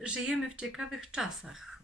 Żyjemy w ciekawych czasach.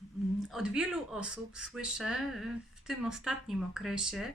Od wielu osób słyszę w tym ostatnim okresie,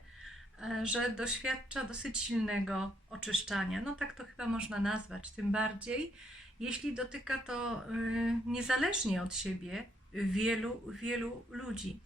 e, że doświadcza dosyć silnego oczyszczania. No tak to chyba można nazwać, tym bardziej jeśli dotyka to y, niezależnie od siebie wielu, wielu ludzi.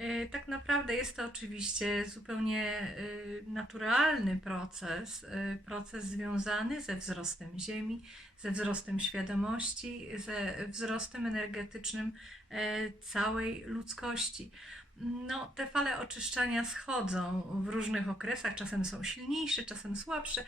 Y, Tak naprawdę jest to oczywiście zupełnie y, naturalny proces, y, proces związany ze wzrostem Ziemi, ze wzrostem świadomości, ze wzrostem energetycznym e, całej ludzkości. No, te fale oczyszczania schodzą w różnych okresach, czasem są silniejsze, czasem słabsze.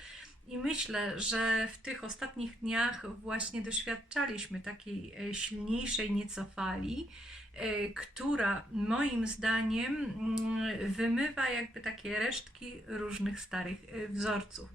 I myślę, że w tych ostatnich dniach właśnie doświadczaliśmy takiej e, silniejszej nieco fali, e, która moim zdaniem mm, wymywa jakby takie resztki różnych starych e, wzorców.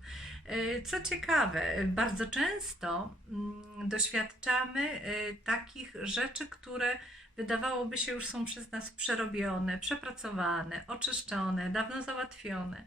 Co ciekawe, bardzo często mm, doświadczamy takich rzeczy, które wydawałoby się już są przez nas przerobione, przepracowane, oczyszczone, dawno załatwione.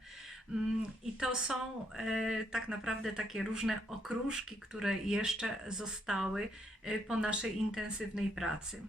Mm, I to są e, tak naprawdę takie różne okruszki, które jeszcze zostały e, po naszej intensywnej pracy.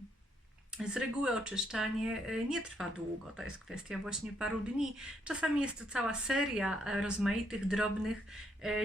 Z reguły oczyszczanie e, nie trwa długo, to jest kwestia właśnie paru dni. Czasami jest to cała seria rozmaitych, drobnych,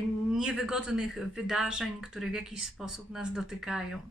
niewygodnych wydarzeń, które w jakiś sposób nas dotykają.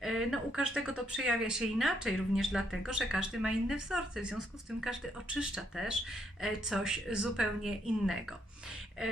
E, No, u każdego to przejawia się inaczej, również dlatego, że każdy ma inne wzorce, w związku z tym każdy oczyszcza też e, coś zupełnie innego. E,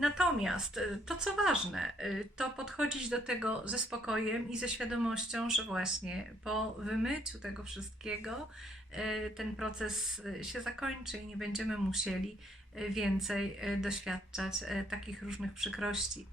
Natomiast e, to, co ważne, e, to podchodzić do tego ze spokojem i ze świadomością, że właśnie po wymyciu tego wszystkiego e, ten proces e, się zakończy i nie będziemy musieli e, więcej e, doświadczać e, takich różnych przykrości.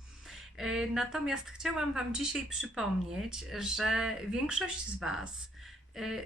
Natomiast chciałam Wam dzisiaj przypomnieć, że większość z Was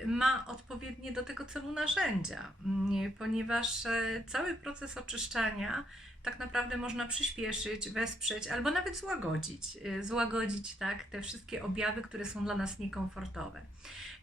ma odpowiednie do tego celu narzędzia, mm, ponieważ cały proces oczyszczania tak naprawdę można przyspieszyć, wesprzeć albo nawet złagodzić. y, Złagodzić tak, te wszystkie objawy, które są dla nas niekomfortowe.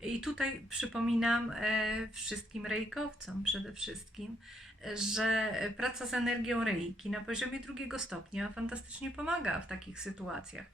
I tutaj przypominam wszystkim rejkowcom przede wszystkim, że praca z energią reiki na poziomie drugiego stopnia fantastycznie pomaga w takich sytuacjach.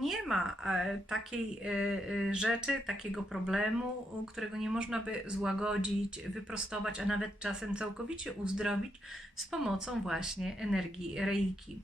Nie ma e, takiej e, e, rzeczy, takiego problemu, którego nie można by złagodzić, wyprostować, a nawet czasem całkowicie uzdrowić z pomocą właśnie energii reiki.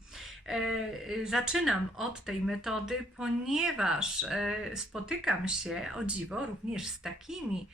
Zaczynam od tej metody, ponieważ spotykam się o dziwo również z takimi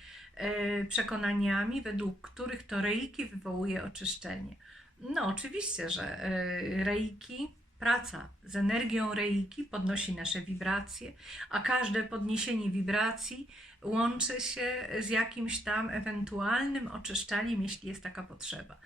przekonaniami, według których to reiki wywołuje oczyszczenie. No, oczywiście, że e, reiki, praca z energią reiki podnosi nasze wibracje, a każde podniesienie wibracji łączy się z jakimś tam ewentualnym oczyszczaniem, jeśli jest taka potrzeba.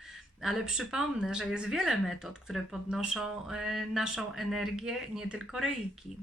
Ale przypomnę, że jest wiele metod, które podnoszą e, naszą energię, nie tylko reiki.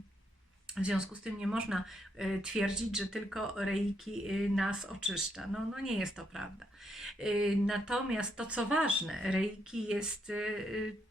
W związku z tym nie można e, twierdzić, że tylko reiki e, nas oczyszcza. No, no nie jest to prawda. E, Natomiast to, co ważne, reiki jest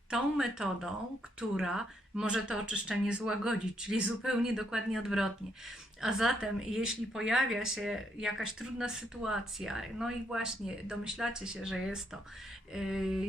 tą metodą, która może to oczyszczenie złagodzić, czyli zupełnie dokładnie odwrotnie. A zatem, jeśli pojawia się jakaś trudna sytuacja, no i właśnie domyślacie się, że jest to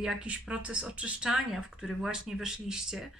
jakiś proces oczyszczania, w który właśnie weszliście,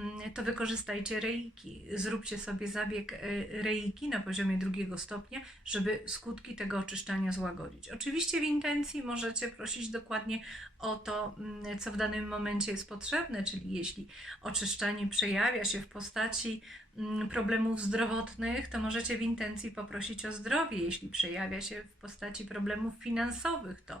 to wykorzystajcie reiki. Zróbcie sobie zabieg y, reiki na poziomie drugiego stopnia, żeby skutki tego oczyszczania złagodzić. Oczywiście w intencji możecie prosić dokładnie o to, mm, co w danym momencie jest potrzebne, czyli jeśli oczyszczanie przejawia się w postaci mm, problemów zdrowotnych, to możecie w intencji poprosić o zdrowie. Jeśli przejawia się w postaci problemów finansowych, to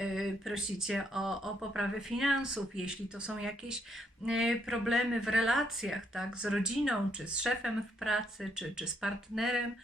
y, prosicie o, o poprawę finansów. Jeśli to są jakieś y, problemy w relacjach, tak, z rodziną, czy z szefem w pracy, czy, czy z partnerem,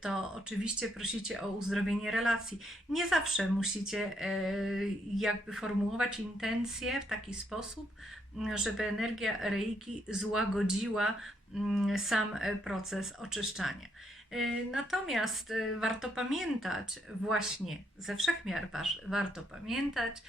to oczywiście prosicie o uzdrowienie relacji. Nie zawsze musicie e, jakby formułować intencje w taki sposób, żeby energia reiki złagodziła mm, sam e, proces oczyszczania. E, Natomiast e, warto pamiętać, właśnie ze wszechmiar warto pamiętać,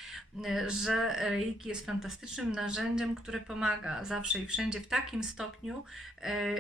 e, że reiki jest fantastycznym narzędziem, które pomaga zawsze i wszędzie w takim stopniu,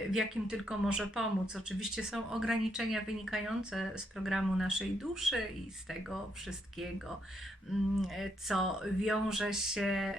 w jakim tylko może pomóc. Oczywiście są ograniczenia wynikające z programu naszej duszy i z tego wszystkiego, mm, co wiąże się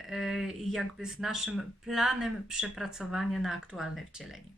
jakby z naszym planem przepracowania na aktualne wcielenie.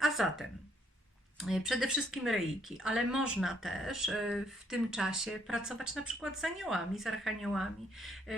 A zatem Przede wszystkim reiki, ale można też e, w tym czasie pracować na przykład z aniołami, z archaniołami. E,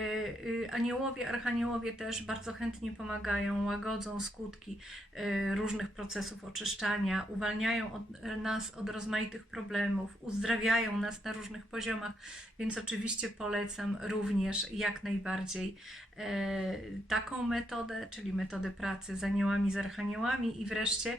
e, Aniołowie, archaniołowie też bardzo chętnie pomagają, łagodzą skutki e, różnych procesów oczyszczania, uwalniają od, e, nas od rozmaitych problemów, uzdrawiają nas na różnych poziomach, więc oczywiście polecam również jak najbardziej e, taką metodę, czyli metodę pracy z aniołami, z archaniołami i wreszcie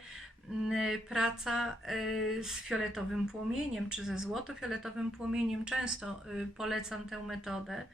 praca y, z fioletowym płomieniem, czy ze złoto-fioletowym płomieniem. Często y, polecam tę metodę.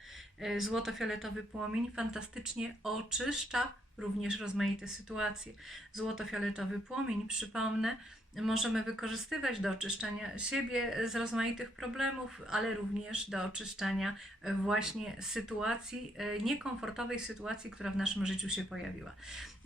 Y, Złoto-fioletowy płomień fantastycznie oczyszcza również rozmaite sytuacje. Złoto-fioletowy płomień, przypomnę, możemy wykorzystywać do oczyszczania siebie z rozmaitych problemów, ale również do oczyszczania e, właśnie sytuacji, e, niekomfortowej sytuacji, która w naszym życiu się pojawiła.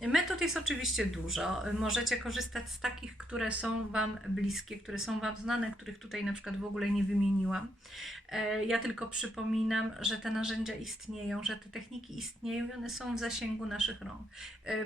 Metod jest oczywiście dużo. Możecie korzystać z takich, które są Wam bliskie, które są Wam znane, których tutaj na przykład w ogóle nie wymieniłam. E, Ja tylko przypominam, że te narzędzia istnieją, że te techniki istnieją i one są w zasięgu naszych rąk.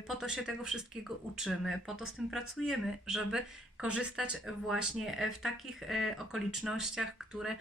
Po to się tego wszystkiego uczymy, po to z tym pracujemy, żeby korzystać właśnie w takich e, okolicznościach, które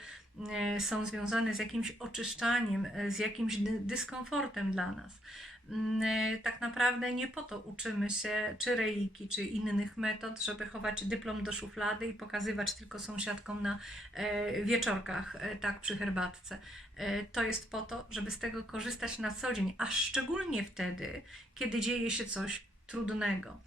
e, są związane z jakimś oczyszczaniem, e, z jakimś dy- dyskomfortem dla nas. Mm, e, Tak naprawdę nie po to uczymy się czy reiki, czy innych metod, żeby chować dyplom do szuflady i pokazywać tylko sąsiadkom na e, wieczorkach, e, tak przy herbatce. E, To jest po to, żeby z tego korzystać na co dzień, a szczególnie wtedy, kiedy dzieje się coś trudnego.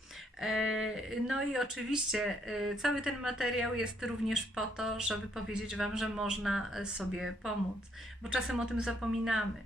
E, No i oczywiście e, cały ten materiał jest również po to, żeby powiedzieć Wam, że można e, sobie pomóc, bo czasem o tym zapominamy.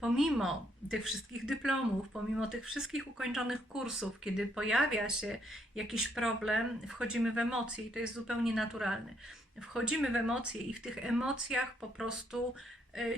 Pomimo tych wszystkich dyplomów, pomimo tych wszystkich ukończonych kursów, kiedy pojawia się jakiś problem, wchodzimy w emocje i to jest zupełnie naturalne. Wchodzimy w emocje i w tych emocjach po prostu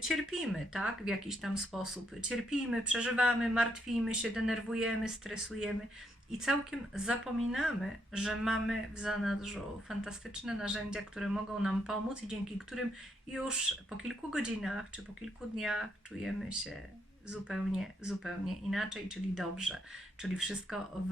cierpimy, tak, w jakiś tam sposób. Cierpimy, przeżywamy, martwimy się, denerwujemy, stresujemy i całkiem zapominamy, że mamy w zanadrzu fantastyczne narzędzia, które mogą nam pomóc i dzięki którym już po kilku godzinach czy po kilku dniach czujemy się zupełnie, zupełnie inaczej, czyli dobrze, czyli wszystko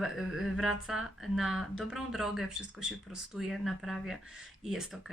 wraca na dobrą drogę, wszystko się prostuje, naprawia i jest ok.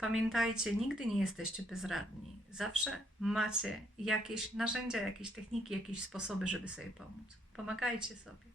Pamiętajcie, nigdy nie jesteście bezradni. Zawsze macie jakieś narzędzia, jakieś techniki, jakieś sposoby, żeby sobie pomóc. Pomagajcie sobie.